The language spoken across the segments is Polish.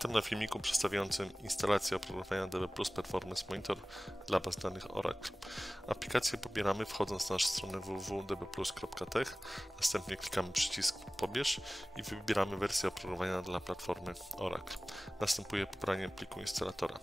Witam na filmiku przedstawiającym instalację oprogramowania DB Plus Performance Monitor dla baz danych Oracle. Aplikację pobieramy wchodząc na naszą stronę www.dbplus.tech, następnie klikamy przycisk Pobierz i wybieramy wersję oprogramowania dla platformy Oracle. Następuje pobranie pliku instalatora.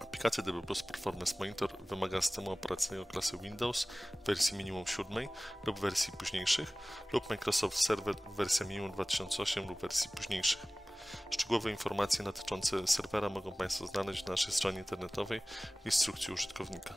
Aplikacja DB Plus Performance Monitor wymaga systemu operacyjnego klasy Windows w wersji minimum 7 lub wersji późniejszych lub Microsoft Server w wersji minimum 2008 lub wersji późniejszych. Szczegółowe informacje dotyczące serwera mogą Państwo znaleźć na naszej stronie internetowej w instrukcji użytkownika.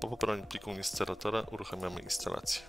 Po pobraniu pliku instalatora uruchamiamy instalację.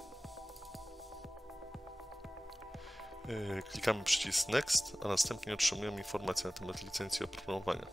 Yy, klikamy przycisk Next, a następnie otrzymujemy informację na temat licencji oprogramowania.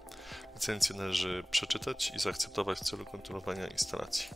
Licencję należy przeczytać i zaakceptować w celu kontynuowania instalacji.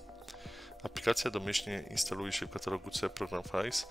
Aplikacja domyślnie instaluje się w katalogu C Program Files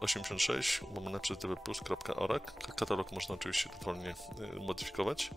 86 łamane przez dbplus.org. Katalog można oczywiście dowolnie y, modyfikować.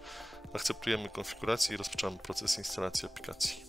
Akceptujemy konfigurację i rozpoczynamy proces instalacji aplikacji.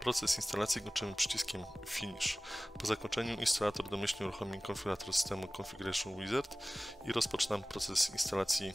Proces instalacji kończymy przyciskiem Finish. Po zakończeniu instalator domyślnie uruchomi konfigurator systemu Configuration Wizard i rozpoczynamy proces instalacji y,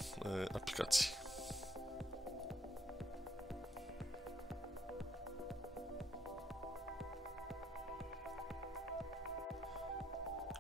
aplikacji.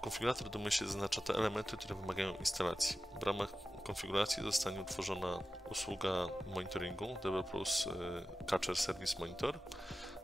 Konfigurator domyślnie zaznacza te elementy, które wymagają instalacji. W ramach konfiguracji zostanie utworzona usługa monitoringu DB Plus e, Catcher Service Monitor.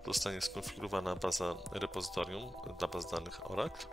Zostanie skonfigurowana baza repozytorium dla baz danych Oracle.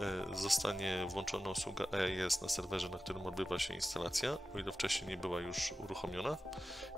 E, zostanie włączona usługa AIS na serwerze, na którym odbywa się instalacja, o ile wcześniej nie była już uruchomiona.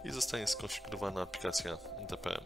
I zostanie skonfigurowana aplikacja DPM.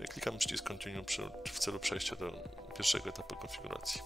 E, klikamy przycisk Continue w celu przejścia do pierwszego etapu konfiguracji.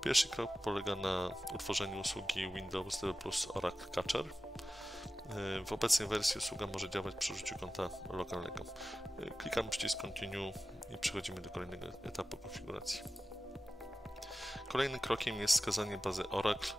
Pierwszy krok polega na utworzeniu usługi Windows DB Plus Oracle Catcher. E, w obecnej wersji usługa może działać przy użyciu konta lokalnego. E, klikamy przycisk Continue i przechodzimy do kolejnego etapu konfiguracji. Kolejnym krokiem jest wskazanie bazy Oracle,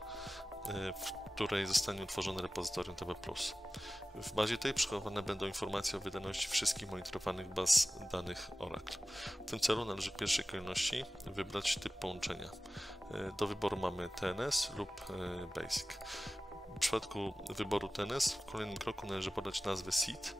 e, w której zostanie utworzone repozytorium DB+. W bazie tej przechowane będą informacje o wydajności wszystkich monitorowanych baz danych Oracle. W tym celu należy w pierwszej kolejności wybrać typ połączenia. E, do wyboru mamy TNS lub e, Basic. W przypadku wyboru TNS w kolejnym kroku należy podać nazwę seed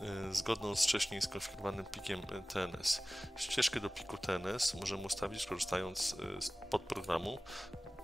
e, zgodną z wcześniej skonfigurowanym plikiem TNS. Ścieżkę do pliku TNS możemy ustawić korzystając z podprogramu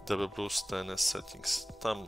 DB Plus TNS Settings. Tam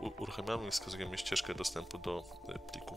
uruchamiamy i wskazujemy ścieżkę dostępu do e, pliku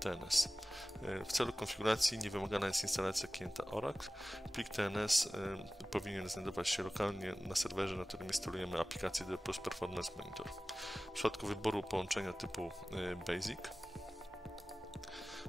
TNS. E, w celu konfiguracji nie wymagana jest instalacja klienta Oracle. Plik TNS powinien znajdować się lokalnie na serwerze, na którym instalujemy aplikację Plus Performance Monitor. W przypadku wyboru połączenia typu Basic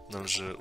należy,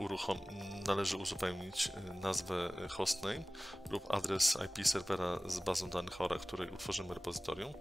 należy uzupełnić nazwę hostname lub adres IP serwera z bazą danych Oracle, której utworzymy repozytorium.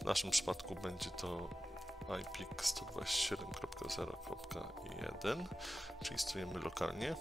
W naszym przypadku będzie to IPIC 127.0.1, czyli stosujemy lokalnie. E,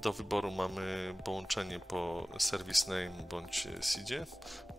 do wyboru mamy połączenie po service name bądź seedzie.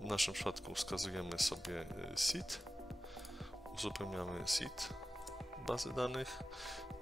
W naszym przypadku wskazujemy sobie e, seed, uzupełniamy seed bazy danych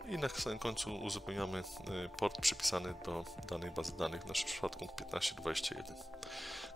i na samym końcu uzupełniamy e, port przypisany do danej bazy danych, w naszym przypadku 1521.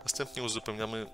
Następnie uzupełniamy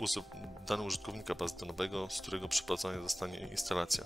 e, dane użytkownika bazy danowego, z którego przeprowadzona zostanie instalacja.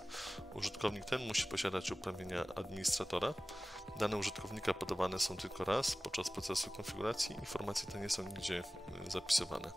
Użytkownik ten musi posiadać uprawnienia administratora. Dane użytkownika podawane są tylko raz podczas procesu konfiguracji, informacje te nie są nigdzie e, zapisywane.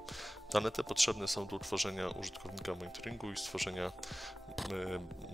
Dane te potrzebne są do utworzenia użytkownika monitoringu i stworzenia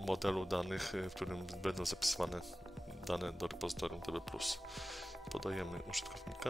modelu danych, w którym będą zapisywane dane do repozytorium DB+. Podajemy użytkownika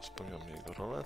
spełniamy jego rolę.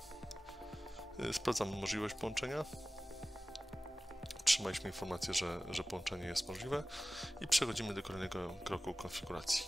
Y, sprawdzamy możliwość połączenia. Otrzymaliśmy informację, że, że połączenie jest możliwe i przechodzimy do kolejnego kroku konfiguracji.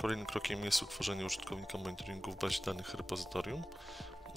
Kolejnym krokiem jest utworzenie użytkownika monitoringu w bazie danych repozytorium.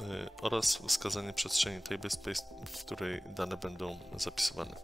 Y, oraz wskazanie przestrzeni tablespace, w której dane będą zapisywane.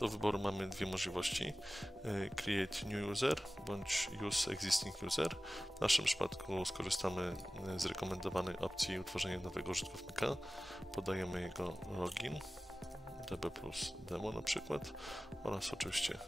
Do wyboru mamy dwie możliwości: y, Create New User bądź Use Existing User. W naszym przypadku skorzystamy y, z rekomendowanej opcji utworzenia nowego użytkownika. Podajemy jego login db plus demo na przykład oraz oczywiście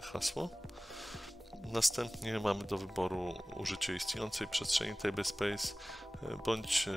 hasło. Następnie mamy do wyboru użycie istniejącej przestrzeni tablespace bądź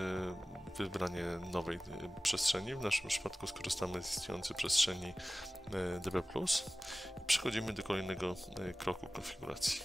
wybranie nowej e, przestrzeni. W naszym przypadku skorzystamy z istniejącej przestrzeni DB+. Przechodzimy do kolejnego kroku konfiguracji.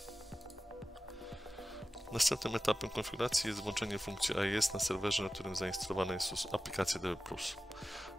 Następnym etapem konfiguracji jest włączenie funkcji AES na serwerze, na którym zainstalowana jest aplikacja DB+.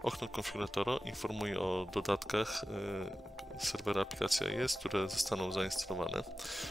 Okno konfiguratora informuje o dodatkach e, serwera aplikacji AES, które zostaną zainstalowane.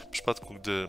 W przypadku, gdy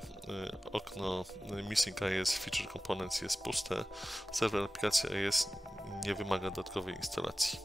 e, okno Missing AES Feature Components jest puste, serwer aplikacji AES nie wymaga dodatkowej instalacji.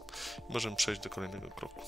Możemy przejść do kolejnego kroku.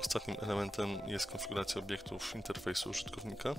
Ostatnim elementem jest konfiguracja obiektów interfejsu użytkownika.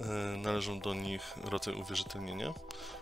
E, należą do nich rodzaj uwierzytelnienia.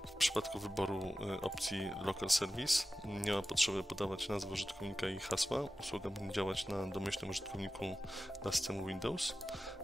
W przypadku wyboru e, opcji Local Service nie ma potrzeby podawać nazwy użytkownika i hasła. Usługa będzie działać na domyślnym użytkowniku dla systemu Windows.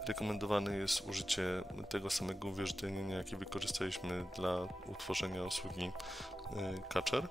Rekomendowane jest użycie tego samego uwierzytelnienia, jakie wykorzystaliśmy dla utworzenia usługi e, Catcher.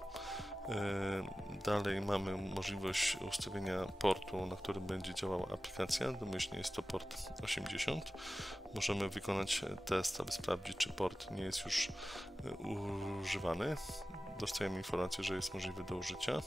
E, dalej mamy możliwość ustawienia portu, na którym będzie działała aplikacja. Domyślnie jest to port 80. Możemy wykonać test, aby sprawdzić, czy port nie jest już e, używany. Dostajemy informację, że jest możliwy do użycia.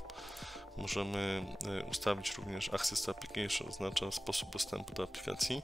Możemy e, ustawić również Access to Application, oznacza sposób dostępu do aplikacji.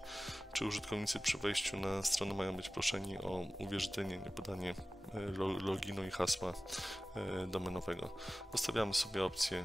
Czy użytkownicy przy wejściu na stronę mają być proszeni o uwierzytelnienie, podanie loginu i hasła e, domenowego. Zostawiamy sobie opcję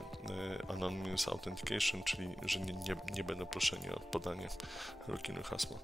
Anonymous Authentication, czyli że nie, nie, nie będą proszeni o podanie loginu i hasła.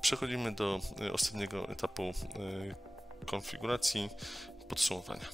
Przechodzimy do ostatniego etapu konfiguracji podsumowania.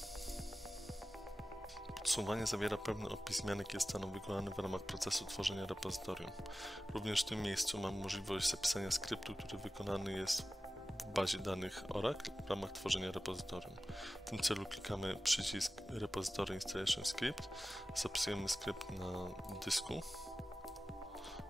Podsumowanie zawiera pełny opis zmian, jakie zostaną wykonane w ramach procesu tworzenia repozytorium. Również w tym miejscu mamy możliwość zapisania skryptu, który wykonany jest w bazie danych Oracle w ramach tworzenia repozytorium. W tym celu klikamy przycisk Repository Installation Script, zapisujemy skrypt na dysku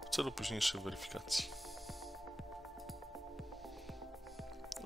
w celu późniejszej weryfikacji.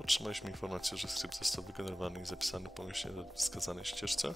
Otrzymaliśmy informację, że skrypt został wygenerowany i zapisany pomyślnie do wskazanej ścieżce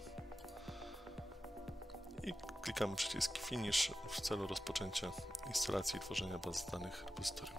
i klikamy przycisk Finish w celu rozpoczęcia instalacji i tworzenia bazy danych repozytorium.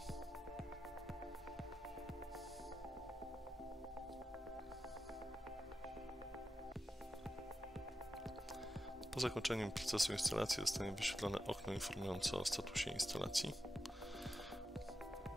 Po zakończeniu procesu instalacji zostanie wyświetlone okno informujące o statusie instalacji.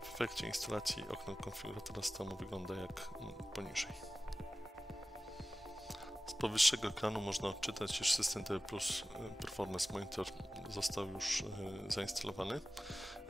W efekcie instalacji okno konfiguratora stanu wygląda jak poniżej powyższego ekranu można odczytać, iż system TV Plus e, Performance Monitor został już e, zainstalowany.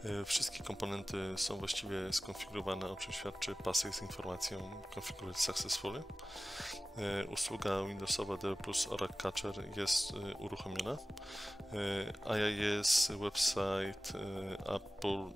E, wszystkie komponenty są właściwie skonfigurowane, o czym świadczy pasek z informacją Configured Successfully. Usługa Windowsowa DB Plus Oracle Catcher jest uruchomiona. IIS, website, Apple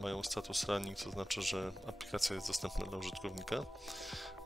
mają status running, co znaczy, że aplikacja jest dostępna dla użytkownika.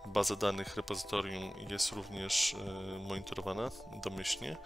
Baza danych repozytorium jest również e, monitorowana domyślnie,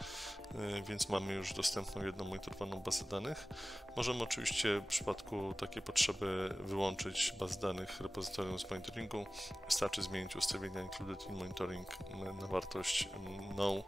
e, więc mamy już dostępną jedną monitorowaną bazę danych. Możemy oczywiście w przypadku takiej potrzeby wyłączyć bazę danych repozytorium z monitoringu. Wystarczy zmienić ustawienia Included in Monitoring na wartość No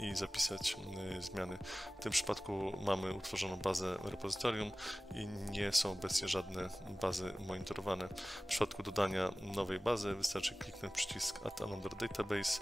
i zapisać zmiany. W tym przypadku mamy utworzoną bazę repozytorium i nie są obecnie żadne bazy monitorowane. W przypadku dodania nowej bazy wystarczy kliknąć przycisk Add Another Database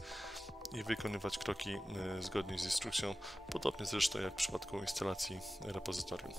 i wykonywać kroki e, zgodnie z instrukcją, podobnie zresztą jak w przypadku instalacji repozytorium.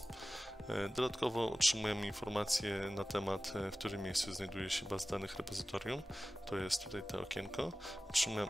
E, dodatkowo otrzymujemy informacje na temat, e, w którym miejscu znajduje się baza danych repozytorium, to jest tutaj to okienko. Otrzymujemy,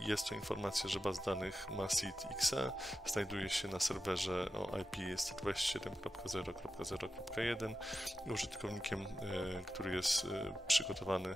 jest to informacja, że baza danych ma seed XE, znajduje się na serwerze o IP 127.0.0.1 użytkownikiem, który jest przygotowany,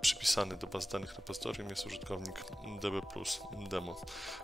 przypisany do bazy danych repozytorium jest użytkownik DB Plus Demo.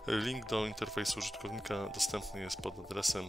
Link do interfejsu użytkownika dostępny jest pod adresem,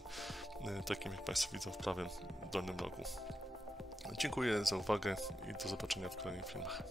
e, takim jak Państwo widzą w prawym dolnym rogu. Dziękuję za uwagę i do zobaczenia w kolejnych filmach.